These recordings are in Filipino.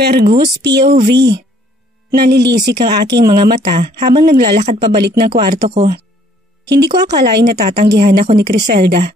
Fergus POV Nalilisik ang aking mga mata habang naglalakad pabalik ng kwarto ko. Hindi ko akalain natatanggihan ako ni Criselda.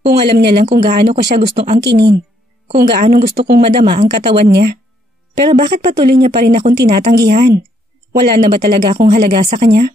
Kung alam niya lang kung gaano ko siya gustong angkinin, kung gaano gusto kong madama ang katawan niya. Pero bakit patuloy niya pa rin akong tinatanggihan? Wala na ba talaga akong halaga sa kanya?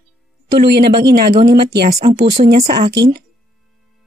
Tuluyan na bang inagaw ni Matias ang puso niya sa akin?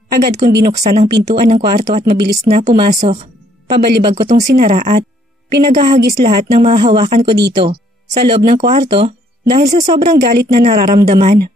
Agad kong binuksan ang pintuan ng kwarto at mabilis na pumasok. Pabalibag ko tong sinara at pinagahagis lahat ng mahahawakan ko dito sa loob ng kwarto dahil sa sobrang galit na nararamdaman.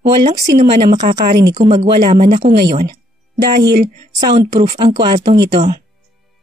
Walang sino man ang makakarinig kung magwala man ako ngayon dahil soundproof ang kwartong ito.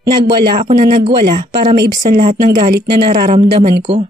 Nagwala ako na nagwala para maibsan lahat ng galit na nararamdaman ko.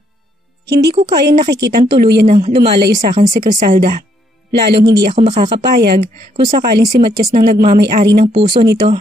Hindi ko kayang nakikitang tuluyan ng lumalayo sa akin si Crisalda. Lalong hindi ako makakapayag kung sakaling si Matias nang nagmamay-ari ng puso nito.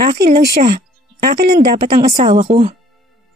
Akin lang siya. Akin lang dapat ang asawa ko.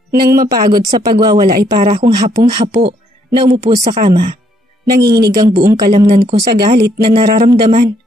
Nang mapagod sa pagwawala ay para akong hapong-hapo na umupo sa kama. Nanginginig ang buong kalamnan ko sa galit na nararamdaman.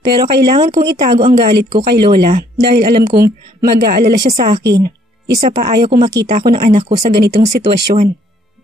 Pero kailangan kong itago ang galit ko kay Lola dahil alam kong mag-aalala siya sa akin. Isa pa ayaw kong makita ko ng anak ko sa ganitong sitwasyon.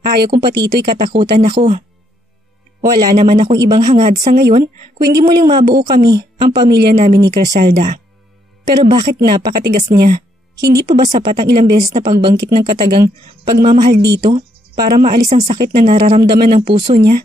Ayaw kong pati ito'y katakutan ako. Wala naman akong ibang hangad sa ngayon kung hindi muling mabuo kami ang pamilya namin ni Criselda. Pero bakit napakatigas niya? Hindi pa ba sapat ang ilang beses na pagbangkit ng katagang pagmamahal dito para maalis ang sakit na nararamdaman ng puso niya?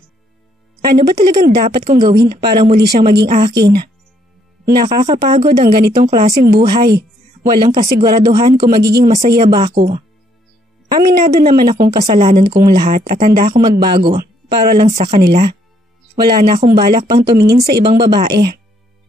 Ano ba talagang dapat kong gawin para muli siyang maging akin? Nakakapagod ang ganitong klaseng buhay. Walang kasiguraduhan kung magiging masaya ba ako. Aminado naman akong kasalanan kong lahat at handa akong magbago para lang sa kanila. Wala na akong balak pang tumingin sa ibang babae.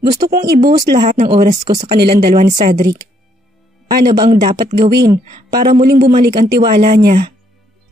Gusto kong ibuhos lahat ng oras ko sa kanilang dalawa ni Cedric. Ano ba ang dapat gawin para muling bumalik ang tiwala niya?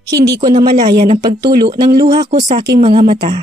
Hindi ko na malayan ang pagtulo ng luha ko sa aking mga mata.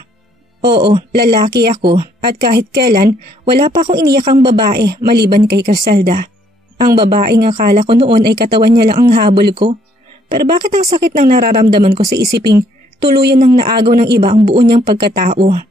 Oo, lalaki ako at kahit kailan wala pa akong iniyakang babae maliban kay Carselda. Ang babaeng akala ko noon ay katawan niya lang ang habol ko pero bakit ang sakit ng nararamdaman ko sa isiping tuluyan ng naagaw ng iba ang buo niyang pagkatao?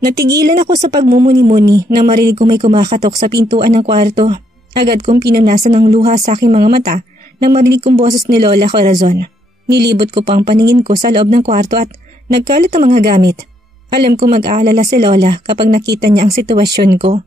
Natigilan ako sa pagmumuni-muni na marinig ko may kumakatok sa pintuan ng kwarto. Agad kong pinunasan ng luha sa aking mga mata nang marinig kong boses ni Lola Corazon. Nilibot ko pang paningin ko sa loob ng kwarto at nagkalat ang mga gamit. Alam ko mag-aalala si Lola kapag nakita niya ang sitwasyon ko.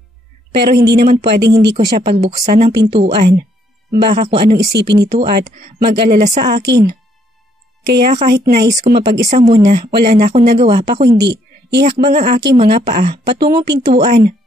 Pero hindi naman pwedeng hindi ko siya pagbuksan ng pintuan. Baka kung anong isipin nito at mag-alala sa akin. Kaya kahit nais ko mapag-isa muna, wala na akong nagawa pa kung hindi ihakbang ang aking mga paa patungong pintuan.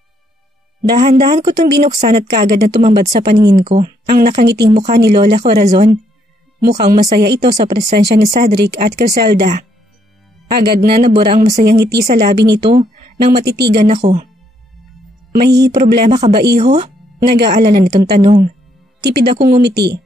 Dahan-dahan ko itong binuksan at kagad na tumambad sa paningin ko ang nakangiting mukha ni Lola Corazon. Mukhang masaya ito sa presensya ni Cedric at Criselda. Agad na nabura ang masayang ngiti sa labi nito nang matitigan ako. May problema ka ba iho? Nag-aalala nitong tanong. Tipid akong umiti.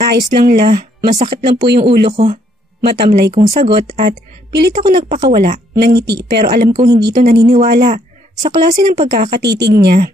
Ayos lang la, masakit lang po yung ulo ko. Matamlay kong sagot at pilit ako nagpakawala ng ngiti pero alam kong hindi ito naniniwala sa klase ng pagkakatitig niya.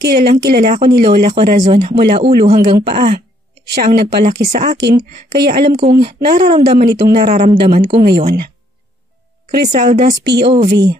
Kilalang kilala ko ni Lola Corazon mula ulo hanggang paa. Siya ang nagpalaki sa akin kaya alam kong nararamdaman itong nararamdaman ko ngayon. Crisalda's POV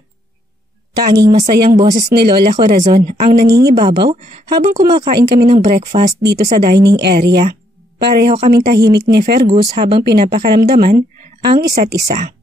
Tanging masayang boses ni Lola Corazon ang nangingibabaw habang kumakain kami ng breakfast dito sa dining area. Pareho kaming tahimik ni Fergus habang pinapakaramdaman ang isa't isa.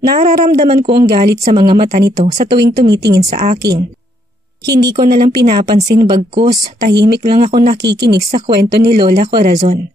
Nararamdaman ko ang galit sa mga mata nito sa tuwing tumitingin sa akin. Hindi ko nalang pinapansin bagkus, tahimik lang ako nakikinig sa kwento ni Lola Corazon.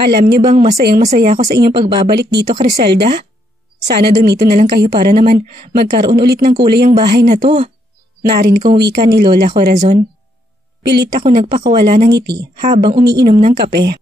Alam niyo bang masayang masaya ako sa inyong pagbabalik dito, Criselda? Sana dumito na lang kayo para naman magkaroon ulit ng kulay ang bahay na to. Narin kong wika ni Lola Corazon. Pilit ako nagpakawala ng ngiti habang umiinom ng kape.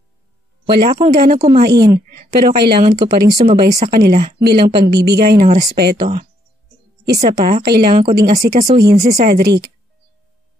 Wala akong ganang kumain pero kailangan ko pa rin sumabay sa kanila bilang pagbibigay ng respeto. Isa pa, kailangan ko ding asikasuhin si Cedric.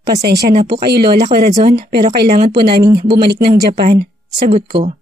Pasensya na po kayo Lola Corazon pero kailangan po naming bumalik ng Japan. Sagot ko.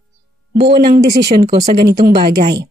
Buo ng desisyon ko sa ganitong bagay.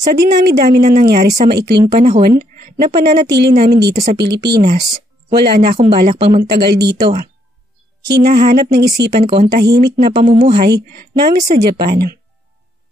Sa dinami-dami na nangyari sa maikling panahon na pananatili namin dito sa Pilipinas, wala na akong balak pang magtagal dito. Hinahanap ng isipan ko ang tahimik na pamumuhay namin sa Japan.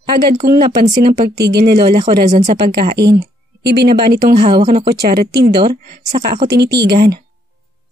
Agad kong napansin ang pagtigil ni Lola Corazon sa pagkain. Ibinaba nitong hawak na kutsara at tindor, saka ako tinitigan.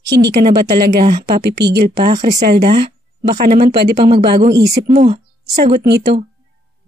Hindi ka na ba talaga papipigil pa, Criselda? Baka naman pwede pang magbagong isip mo. Sagot nito.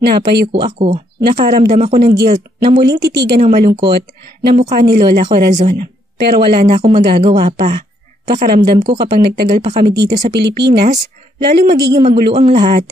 Napayuko ako. Nakaramdam ako ng guilt na muling titigan ng malungkot na mukha ni Lola Corazon. Pero wala na akong magagawa pa. Pakaramdam ko kapag nagtagal pa kami dito sa Pilipinas, lalong magiging magulo ang lahat.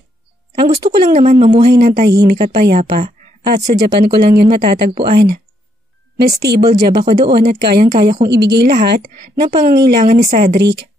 Ang gusto ko lang naman mamuhay ng tahimik at payapa at sa Japan ko lang yun matatagpuan. May stable job ako doon at kayang-kaya kong ibigay lahat ng pangangailangan ni Cedric.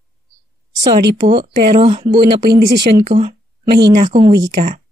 Sorry po, pero buo na po yung desisyon ko. Mahina akong wika.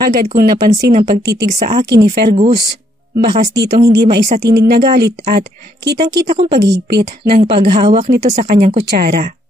Agad kong napansin ang pagtitig sa akin ni Fergus. Bakas ditong hindi maisatinig na galit at kitang-kita kong paghigpit ng paghawak nito sa kanyang kutsara.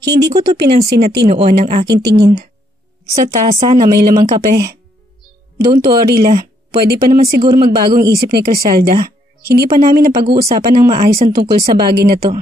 Hindi ko to pinansin na tinuon ang aking tingin. Sa tasa na may lamang kape. Don't worry la, pwede pa naman siguro magbagong isip ni Criselda. Hindi pa namin na pag-uusapan ng maayos ang tungkol sa bagay na to.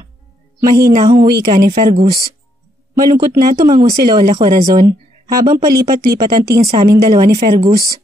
Mahina akong wika ni Fergus. Malungkot na tumango si Lola Corazon habang palipat-lipat ang tingin sa aming dalawa ni Fergus.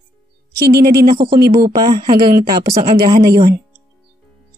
Hindi na din ako kumibo pa hanggang natapos ang agahan na yon.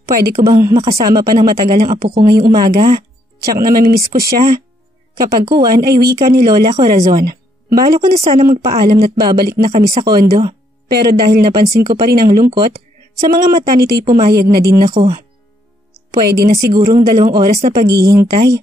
Pwede ko bang makasama pa ng matagal ang apo ko ngayong umaga? Tsak na mamimiss ko siya. Kapag kuwan ay wika ni Lola Corazon. Bala ko na sana magpaalam na't babalik na kami sa kondo. Pero dahil napansin ko pa rin ang lungkot, sa mga mata nito'y pumayag na din ako. Pwede na sigurong dalawang oras na paghihintay.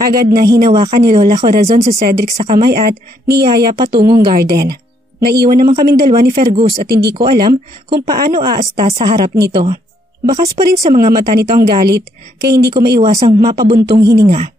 Agad na hinawakan ni Lola Corazon sa Cedric sa kamay at niyaya patungong garden. Naiwan naman kaming dalawa ni Fergus at hindi ko alam kung paano aasta sa harap nito. Bakas pa rin sa mga mata nito ang galit kaya hindi ko maiwasang mapabuntong hininga.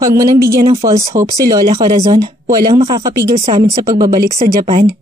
Huwag mo nang bigyan ng false hope si Lola Corazon. Walang makakapigil sa amin sa pagbabalik sa Japan.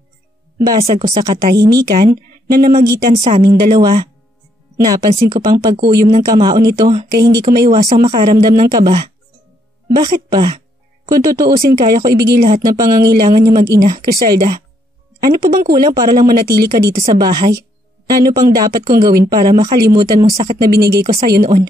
Basag ko sa katahimikan na namagitan sa aming dalawa. Napansin ko pang pagkuyom ng kamao nito kaya hindi ko maiwasang makaramdam ng kaba. Bakit pa? Kung tutuusin kaya ko ibigay lahat ng pangangailangan niya mag-ina, Criselda. Ano pa bang kulang para lang manatili ka dito sa bahay? Ano pang dapat kong gawin para makalimutan mong sakit na binigay ko sa'yo noon?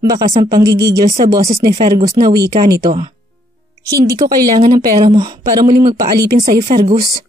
Bakas ang panggigigil sa boses ni Fergus na wika nito. Hindi ko kailangan ng pera mo para muling magpaalipin sa'yo, Fergus.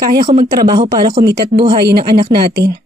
Kaya ko magtrabaho para kumita at buhayin ang anak natin.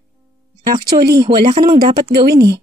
Actually, wala ka namang dapat gawin eh.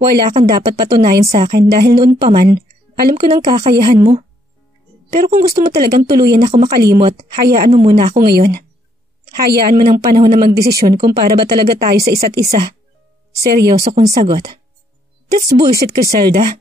Wala kang dapat patunayan sa akin dahil noon pa man alam ko ng kakayahan mo. Pero kung gusto mo talagang tuluyan ako makalimot, hayaan mo muna ako ngayon. Hayaan mo ng panahon na magdesisyon kung para ba talaga tayo sa isa't isa. Seryoso kong sagot. That's bullshit, Criselda.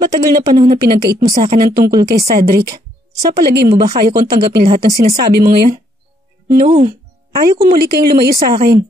Matagal na panahon na pinagkait mo sa akin ng tungkol kay Cedric. Sa palagay mo ba kaya kong tanggapin lahat ng sinasabi mo ngayon? No, ayaw ko muli kayong lumayo sa akin.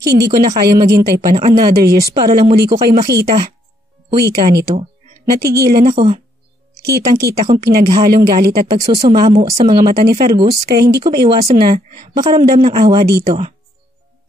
Hindi ko na kaya maghintay pa ng another years para lang muli ko kayo makita. Uwi ka nito. Natigilan ako. Kitang-kita kong pinaghalong galit at pagsusumamo sa mga mata ni Fergus kaya hindi ko maiwasan na makaramdam ng awa dito.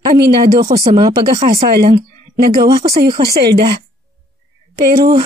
Aminado ako sa mga pagkakasalang nagawa ko sa iyo, Carcelda. Pero,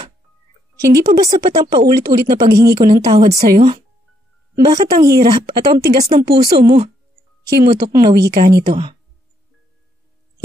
hindi pa ba sapat ang paulit-ulit na paghingi ko ng tawad sa iyo? Bakit ang hirap at ang tigas ng puso mo? Himutok na wika nito.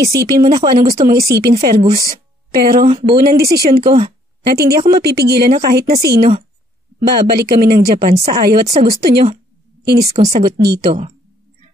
Isipin mo na kung anong gusto mong isipin, Fergus. Pero buo ng desisyon ko at hindi ako mapipigilan na kahit na sino. Babalik kami ng Japan sa ayaw at sa gusto nyo. Inis kong sagot dito.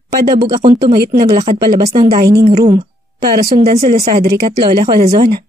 Padabog akong tumayot naglakad palabas ng dining room para sundan sila Cedric at Lola Corazon.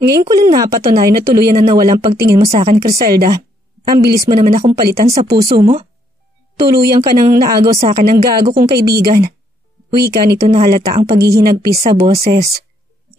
Ngayon ko lang napatunayan na tuluyan na nawalang pagtingin mo sa akin, Criselda. Ang bilis mo naman akong palitan sa puso mo. Tuluyan ka nang naagaw sa akin ng gago kong kaibigan. Wika nito na halata ang paghihinagpis sa boses.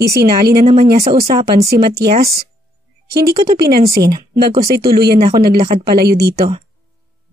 Isinali na naman niya sa usapan si Matias hindi ko to pinansin, bagos ay tuluyan ako naglakad palayo dito.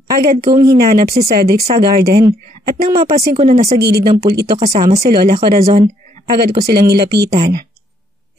Agad kong hinanap si Cedric sa garden at nang mapasin ko na nasa gilid ng pool ito kasama si Lola Corazon, agad ko silang nilapitan.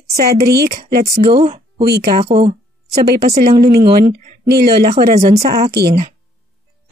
Cedric, let's go. Uwi ka ako. Sabay pa silang lumingon ni Lola Corazon sa akin.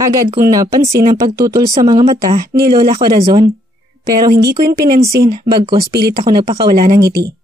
Agad kong napansin ang pagtutol sa mga mata ni Lola Corazon pero hindi ko yun pinansin bagkos pilit ako nagpakawala ng ngiti.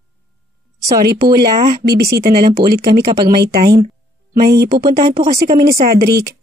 Sorry po la, bibisita na lang po ulit kami kapag may time. May pupuntahan po kasi kami ni Cedric.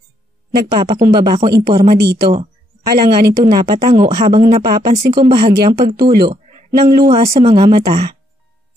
Nagpapakumbaba akong imporma dito. Alanganin itong napatango habang napapansin kong bahagyang pagtulo ng luha sa mga mata.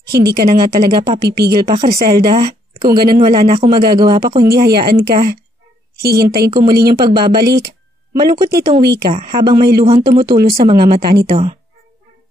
Hindi ka na nga talaga papipigil pa, Criselda. Kung ganun wala na akong magagawa pa kung hindi hayaan ka. Hihintayin ko muli yung pagbabalik. Malungkot nitong wika habang may luhang tumutulo sa mga mata nito.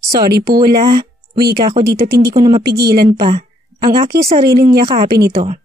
Sorry po la, Wika ko dito at hindi ko na mapigilan pa ang aking sariling yakapin nito.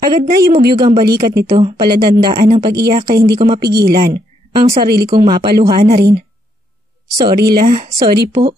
Agad na yumubyog ang balikat nito, paladandaan ng pag-iyak kaya hindi ko mapigilan ang sarili kong mapaluha na rin. Sorry la, sorry po.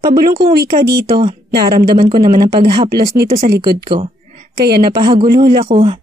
Pabulong kong wika dito, naramdaman ko naman ang paghaplos nito sa likod ko. Kaya napahagulhol ako.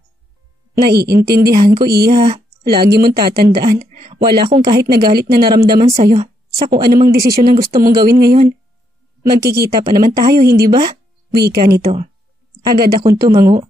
Naiintindihan ko iya. Lagi mong tatandaan. Wala akong kahit nagalit na naramdaman sa'yo sa kung anumang desisyon ang gusto mong gawin ngayon. Magkikita pa naman tayo, hindi ba? Wika nito. Agad akong tumango.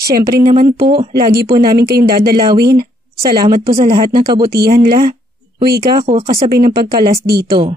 Siyempre naman po, lagi po namin kayong dadalawin. Salamat po sa lahat ng kabutihan la. Wika ako kasabi ng pagkalas dito.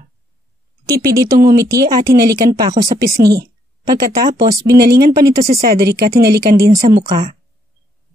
Tipid itong umiti at hinalikan pa ako sa pisngi. Pagkatapos, binalingan pa nito si Cedric at hinalikan din sa muka.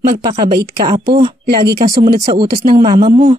Magpakabait ka apo, lagi kang sumunod sa utos ng mama mo.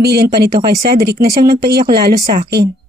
Bilin pa nito kay Cedric na siyang nagpaiyak lalo sa akin.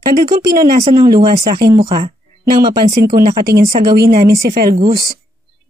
Agad kong pinunasan ng luha sa aking muka nang mapansin kong nakatingin sa gawin namin si Fergus.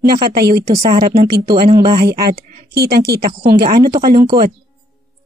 Nakatayo ito sa harap ng pintuan ng bahay at kitang kita ko kung gaano to kalungkot.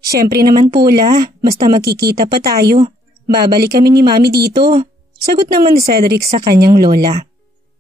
Siyempre naman pula, basta magkikita pa tayo. Babalik kami ni mami dito. Sagot naman ni Cedric sa kanyang lola.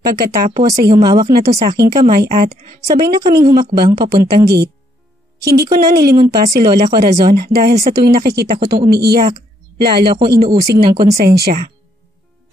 Pagkatapos ay humawak na to sa aking kamay at sabay na kaming humakbang papuntang gate. Hindi ko na nilingon pa si Lola Corazon dahil sa tuwing nakikita ko tong umiiyak, lalo akong inuusig ng konsensya.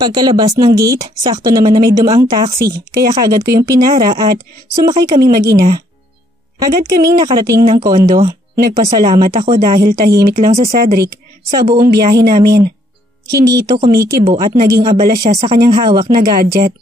Pagkalabas ng gate, sakto naman na may dumaang taxi kaya kagad ko yung pinara at sumakay kaming mag-ina. Agad kaming nakarating ng kondo. Nagpasalamat ako dahil tahimik lang sa Cedric sa buong biyahe namin. Hindi ito kumikibo at naging abala siya sa kanyang hawak na gadget.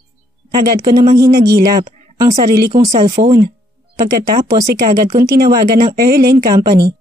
Agad ko namang hinagilap ang sarili kong cellphone. Pagkatapos ay kagad kong tinawagan ng airline company.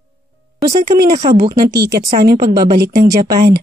Kung kami nakabook ng ticket sa aming pagbabalik ng Japan.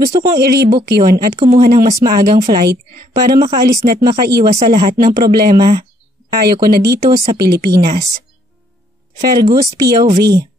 Gusto kong i-rebook yon at kumuha ng mas maagang flight para makaalis na at makaiwas sa lahat ng problema. Ayaw ko na dito sa Pilipinas. Fergus POV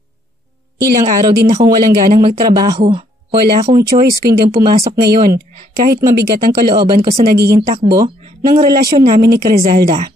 Ilang araw din akong walang ganang magtrabaho. Wala akong choice kung hindi pumasok ngayon kahit mabigat ang kalooban ko sa nagiging takbo ng relasyon namin ni Criselda.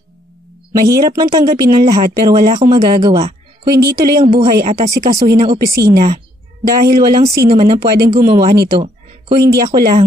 Mahirap man tanggapin ng lahat pero wala akong magagawa kung hindi tuloy ang buhay at asikasuhin ng opisina dahil walang sino man ang pwedeng gumawa nito kung hindi ako lang.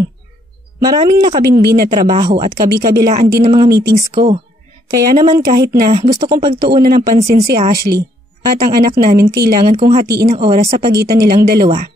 Maraming nakabinbin na trabaho at kabi-kabilaan din ng mga meetings ko. Kaya naman kahit na gusto kong pagtuunan ng pansin si Ashley at ang anak namin kailangan kong hatiin ang oras sa pagitan nilang dalawa.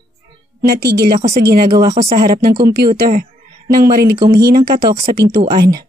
Natigil ako sa ginagawa ko sa harap ng computer nang marinig kong hinang katok sa pintuan.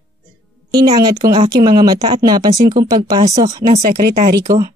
Inaangat kong aking mga mata at napansin kong pagpasok ng sekretary ko.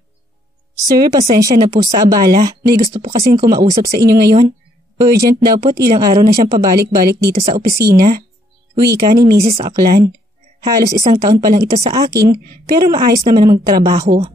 Sir, pasensya na po sa abala. May gusto po kasing kumausap sa inyo ngayon. Urgent daw po't ilang araw na siyang pabalik-balik dito sa opisina. Wika ni Mrs. Aklan. Halos isang taon pa lang ito sa akin pero maayos naman ang magtrabaho.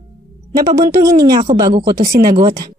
Napabuntong hininga ako bago ko to sinagot.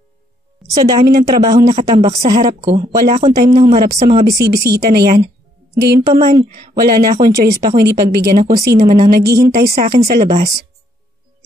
Sa dami ng trabahong nakatambak sa harap ko, wala akong time na humarap sa mga bisibisita na yan. Gayun pa man, wala na akong choice pa kung hindi pagbigyan ng kung sino man ang naghihintay sa akin sa labas.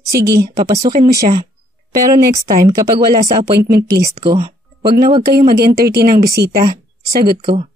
Sige, papasukin mo siya. Pero next time kapag wala sa appointment list ko, Huwag na wag kayong mag-entertain ng bisita. Sagot ko.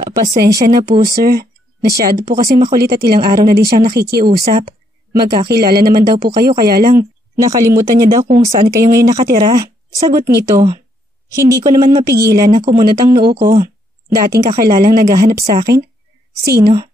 Papasensya na po sir. Nasyado po kasi makulit at ilang araw na din siyang nakikiusap. Magkakilala naman daw po kayo kaya lang nakalimutan niya daw kung saan kayo ngayon nakatira. Sagot nito. Hindi ko naman mapigilan na kumunot ang noo ko. Dating kakilalang naghahanap sa akin. Sino?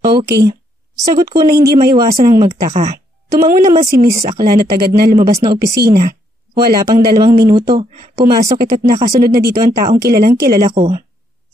Okay. Sagot ko na hindi maiwasan ang magtaka. Tumango naman si Mrs. Akla na tagad na lumabas ng opisina. Wala pang dalawang minuto, pumasok ito't nakasunod na dito ang taong kilalang kilala ko.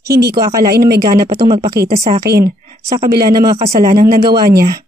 Hindi ko akalain na may gana pa itong magpakita sa akin sa kabila ng mga kasalanang nagawa niya.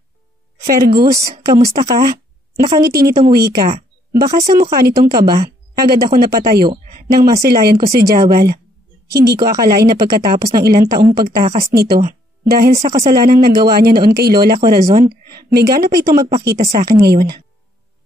Fergus, kamusta ka? Nakangiti nitong wika. Baka sa mukha nitong kaba, agad ako napatayo nang masilayan ko si Jawal. Hindi ko akalain na pagkatapos ng ilang taong pagtakas nito, dahil sa kasalanang nagawa niya noon kay Lola Corazon, may gana pa itong magpakita sa akin ngayon.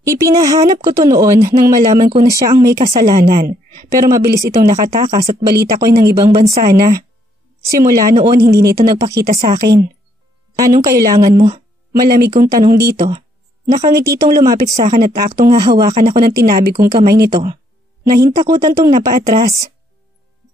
Ipinahanap ko to noon nang malaman ko na siya ang may kasalanan pero mabilis itong nakatakas at balita ko ay ng ibang bansa na. Simula noon hindi na ito nagpakita sa akin. Anong kailangan mo? Malamig kong tanong dito. Nakangiti itong lumapit sa akin at aktong hahawakan ako ng tinabi kong kamay nito. Nahintakutan tong napaatras.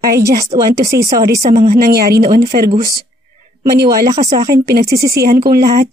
I just want to say sorry sa mga nangyari noon, Fergus. Maniwala ka sa akin, pinagsisisihan kong lahat.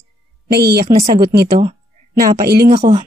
Naiiyak na sagot nito. Napailing ako.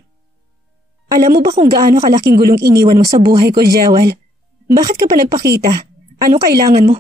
Alam mo ba kung gaano kalaking gulong iniwan mo sa buhay ko, Jewel? Bakit ka pa nagpakita? Ano kailangan mo?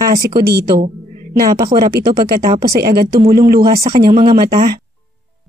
Asi ko dito. Napakurap ito pagkatapos ay agad tumulong luha sa kanyang mga mata.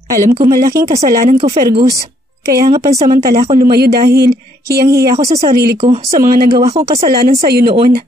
Alam ko malaking kasalanan ko, Fergus. Kaya nga pansamantala ako lumayo dahil hiyang-hiya ko sa sarili ko sa mga nagawa kong kasalanan sa iyo noon.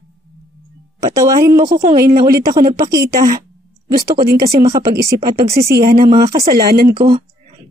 Patawarin mo ko kung ngayon lang ulit ako nagpakita. Gusto ko din kasi makapag-isip at pagsisihan ng mga kasalanan ko.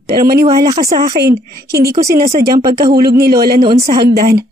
Pero maniwala ka sa akin, hindi ko sinasadyang pagkahulog ni Lola noon sa hagdan.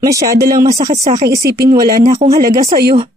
Masyado lang masakit sa aking isipin wala na akong halaga sa'yo.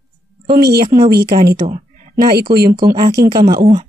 Umiiyak na wika nito. Naikuyom kong aking kamao.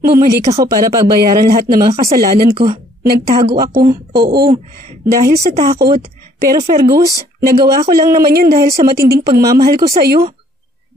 Bumalik ako para pagbayaran lahat ng mga kasalanan ko. Nagtago ako, oo, dahil sa takot. Pero Fergus, nagawa ko lang naman yun dahil sa matinding pagmamahal ko sa'yo.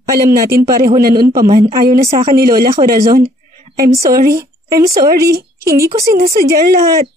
Alam natin pareho na noon pa man ayaw na sa akin ni Lola Corazon. I'm sorry, I'm sorry. Hindi ko sinasadya lahat.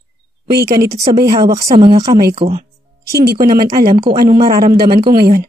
Wika nito't sabay hawak sa mga kamay ko. Hindi ko naman alam kung anong mararamdaman ko ngayon.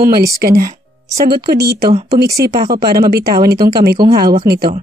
Umalis ka na. Sagot ko dito, pumiksi pa ako para mabitawan itong kamay kong hawak nito.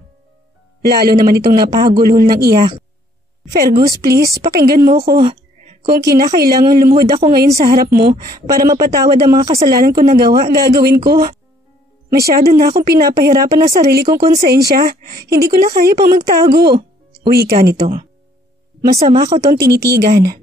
Lalo naman itong napagulhol ng iyak. Fergus, please, pakinggan mo ko. Kung kinakailangan lumuhod ako ngayon sa harap mo para mapatawad ang mga kasalanan ko nagawa, gagawin ko. Masyado na akong pinapahirapan ng sarili kong konsensya. Hindi ko na kaya pang magtago. Uwi ka nito. Masama ko tong tinitigan.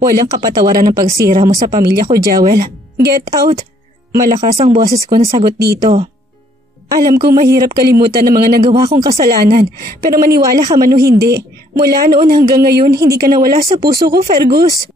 Walang kapatawaran ng pagsira mo sa pamilya ko, Jewel. Get out! Malakas ang boses ko na sagot dito. Alam kong mahirap kalimutan ng mga nagawa kong kasalanan, pero maniwala ka man o hindi, mula noon hanggang ngayon hindi ka nawala sa puso ko, Fergus.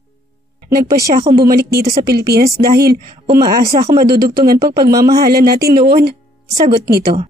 Nagpasya akong bumalik dito sa Pilipinas dahil umaasa ako madudugtungan pag pagmamahalan natin noon. Sagot nito.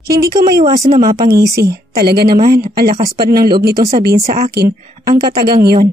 Hindi ko maiwasan na mapangisi. Talaga naman, ang lakas pa rin ng loob nitong sabihin sa akin ang katagang yon.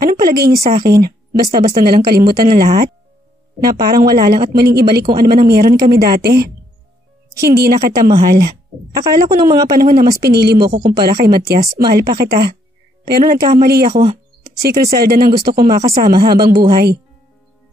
Anong palagay niya sa akin? Basta-basta na lang kalimutan na lahat? Na parang wala lang at maling ibalik kung ano man ang meron kami dati. Hindi na kita mahal. Akala ko nung mga panahon na mas pinili mo ko kumpara kay Matias, mahal pa kita. Pero nagkamali ako. Si Criselda nang gusto kong makasama habang buhay.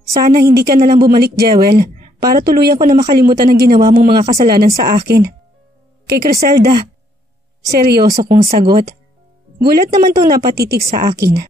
Sana hindi ka na lang bumalik, Jewel, para tuluyan ko na makalimutan ang ginawa mong mga kasalanan sa akin. Kay Criselda. Seryoso kong sagot. Gulat naman tong napatitig sa akin.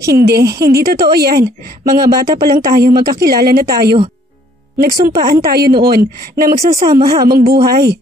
Hindi, hindi totoo yan. Mga bata pa lang tayo, magkakilala na tayo. Nagsumpaan tayo noon na magsasama habang buhay.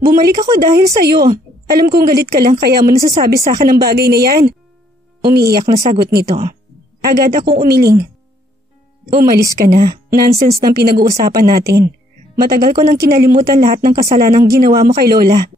Bumalik ako dahil sa'yo. Alam kong galit ka lang kaya mo nasasabi sa akin ang bagay na yan. Umiiyak na sagot nito. Agad akong umiling. Umalis ka na. Nonsense ng pinag-uusapan natin. Matagal ko nang kinalimutan lahat ng kasalanang ginawa mo kay Lola.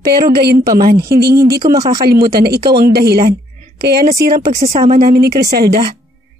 Pero gayon pa man, hindi hindi ko makakalimutan na ikaw ang dahilan. Kaya nasirang pagsasama namin ni Criselda.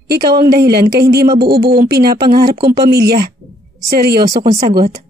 Ikaw ang dahilan kaya hindi mabuo-buong pinapangarap kong pamilya. Seryoso kong sagot.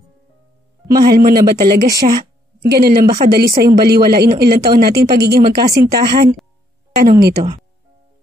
Mahal mo na ba talaga siya? Ganun lang ba kadali sa iyong baliwalain ng ilang taon natin pagiging magkasintahan? Tanong nito.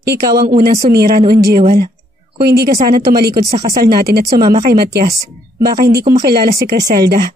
Ikaw ang unang sumira noon, Jewel. Kung hindi ka sana tumalikod sa kasal natin at sumama kay Matias, Baka hindi ko makilala si Criselda.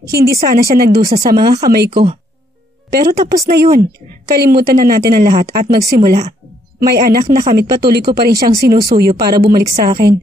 Hindi sana siya nagdusa sa mga kamay ko. Pero tapos na yun. Kalimutan na natin ang lahat at magsimula. May anak na kamit patuloy ko pa rin siyang sinusuyo para bumalik sa akin.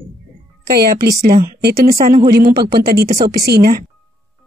Kaya please lang, ito na sanang huli mong pagpunta dito sa opisina.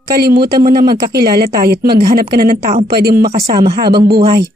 Kalimutan mo na magkakilala tayo at maghanap ka na ng taong pwede mong makasama habang buhay.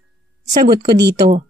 Sagot ko dito.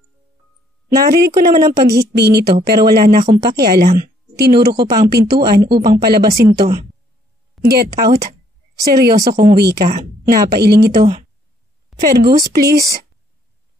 Narinig ko naman ang paghikbi nito pero wala na akong pakialam. Tinuro ko pa ang pintuan upang palabasin to. Get out! Seryoso kong wika. Napailing ito. Fergus, please.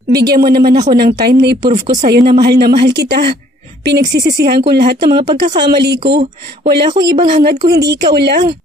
Bigyan mo naman ako ng time na i-prove ko sa'yo na mahal na mahal kita. Pinagsisisihan ko lahat ng mga pagkakamali ko. Wala akong ibang hangad kung hindi ikaw lang.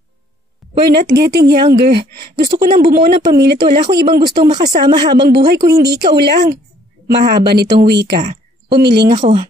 We're not getting younger. Gusto ko nang bumuo ng pamilya at wala akong ibang gustong makasama habang buhay kung hindi ikaw lang. Mahaba nitong wika. Umiling ako.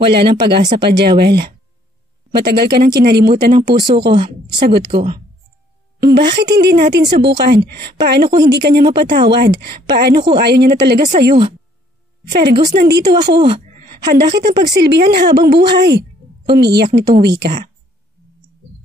Wala nang pag-asa pa, Jewel. Matagal ka nang kinalimutan ng puso ko, sagot ko. Bakit hindi natin subukan? Paano kung hindi ka niya mapatawad? Paano kung ayaw niya na talaga sa'yo? Fergus, nandito ako. Handa kitang pagsilbihan habang buhay. Umiiyak nitong wika.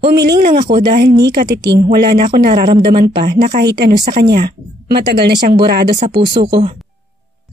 Umiling lang ako dahil ni Katiting wala na ako nararamdaman pa na kahit ano sa kanya. Matagal na siyang burado sa puso ko.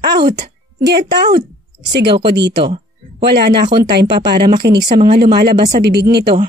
Out! Get out! Sigaw ko dito. Wala na akong time pa para makinig sa mga lumalabas sa bibig nito.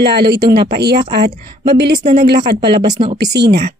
Lalo itong napaiyak at mabilis na naglakad palabas ng opisina.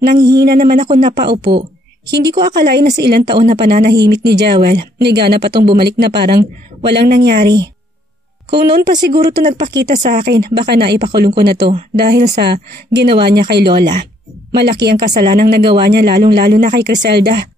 Nanghihina naman ako napaupo. Hindi ko akalain na sa ilang taon na pananahimik ni Jewel, nigana pa tong bumalik na parang walang nangyari. Kung noon pa siguro to nagpakita sa akin, baka naipakulong ko na to dahil sa ginawa niya kay Lola. Malaki ang kasalanang nagawa niya lalong-lalo na kay Criselda.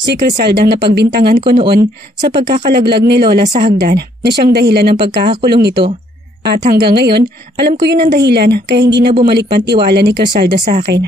Si Crisaldang napagbintangan ko noon sa pagkakalaglag ni Lola sa hagdan na siyang dahilan ng pagkakakulong nito At hanggang ngayon, alam ko yun ang dahilan kaya hindi na bumalik pang tiwala ni Criselda sa akin.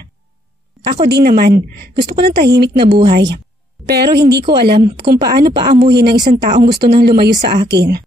Ako din naman, gusto ko ng tahimik na buhay. Pero hindi ko alam kung paano paamuhin ng isang taong gusto nang lumayo sa akin.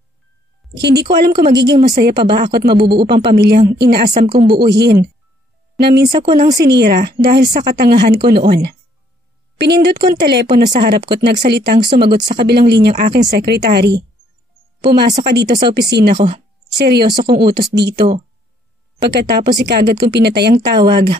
Hindi ko alam kung magiging masaya pa ba ako at mabubuo pang pamilyang inaasam kong buuhin. Na minsan ko nang sinira dahil sa katangahan ko noon. Pinindot kong telepono sa harap ko at nagsalitang sumagot sa kabilang linyang aking sekretary. Pumasok ka dito sa opisina ko Seryoso kong utos dito. Pagkatapos ikagad kong pinatay ang tawag.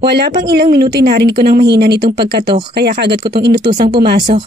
Wala pang ilang minuto narinig ko ng mahina nitong pagkatok kaya kagad ko tong inutusang pumasok.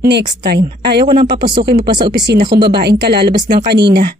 Next time, ayaw ko nang papasukin mo pa sa opisina kung babaeng kalalabas ng kanina.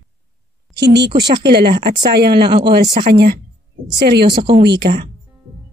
Hindi ko siya kilala at sayang lang ang oras sa kanya. Seryoso kong wika.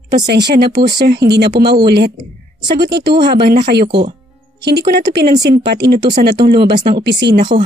Pasensya na po sir, hindi na po maulit. Sagot nito habang nakayuko. Hindi ko na to pinansin pa at inutusan na tong lumabas ng opisina ko.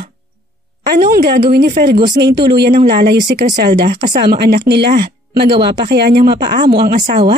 Ano ang gagawin ni Fergus ngayong tuluyan ng lalayo si Criselda kasamang anak nila? Magawa pa kaya niyang mapaamo ang asawa?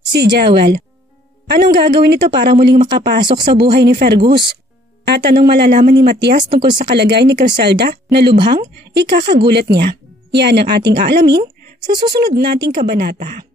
Si Jewel. Anong gagawin nito para muling makapasok sa buhay ni Fergus? At anong malalaman ni Matias tungkol sa kalagay ni Criselda na lubhang ikakagulat niya? Yan ang ating aalamin sa susunod nating kabanata.